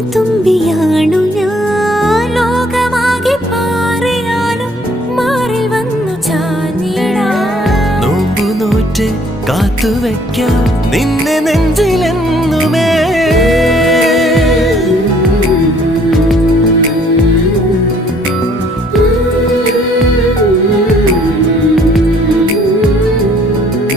തുമ്പിയാണു ഞാൻ. ലോകമാകെ പാറിയാലും മാറിൽ വന്നു ചാഞ്ഞിടാം. നോമ്പു നോറ്റ് കാത്തുവെക്കാം. നിന്നെ നെഞ്ചിലെന്നുമേ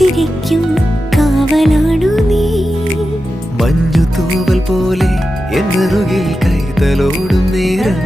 കാത്തിരിക്കും കാവലാണു നീ. മഞ്ഞു തൂവൽ പോലെ എന്നറുകിൽ കൈതലോടും നേരം.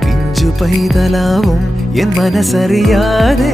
പിഞ്ചു പൈതലാവും എൻ മനസ്സറിയാതെ.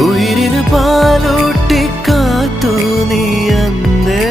ഉയിരിന് പാലൂട്ടി കാത്തു നീ അന്ന്.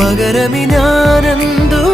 പകരമിനാനന്ദോ